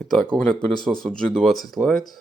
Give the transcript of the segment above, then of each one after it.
І так, огляд пилісосу G20 Lite.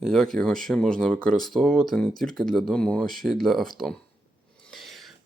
Як його ще можна використовувати не тільки для дому, а ще й для авто.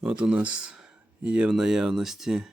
От у нас є в наявності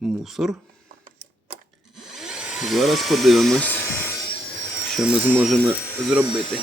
мусор. Зараз подивимось, що ми зможемо зробити.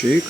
Чик.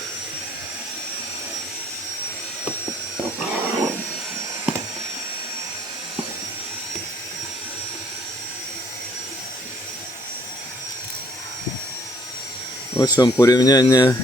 Ось вам порівняння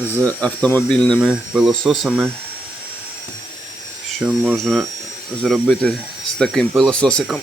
з автомобільними пилососами, що можна зробити з таким пилососиком,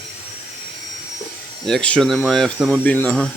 якщо немає автомобільного.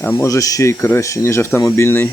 А може ще й краще, ніж автомобільний.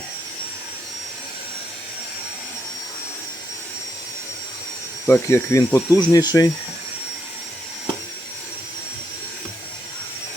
Так як він потужніший.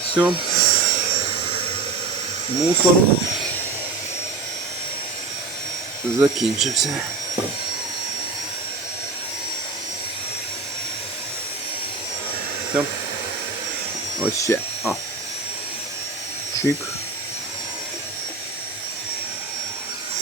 Все. Мусор. Закінчився. Все. Ось ще. О. Чик.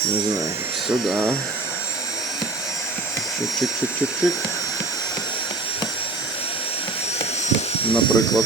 Не знаю, сюда. Чик-чик-чик-чик-чик. Наприклад.